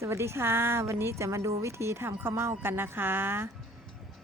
สวัสดีค่ะ วันนี้จะมาดูวิธีทำข้าวเม่ากันนะคะ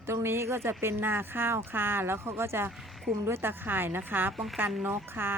ตรงนี้ก็จะเป็นนาข้าวค่ะ แล้วเขาก็จะคุมด้วยตะข่ายนะคะ ป้องกันนกค่ะ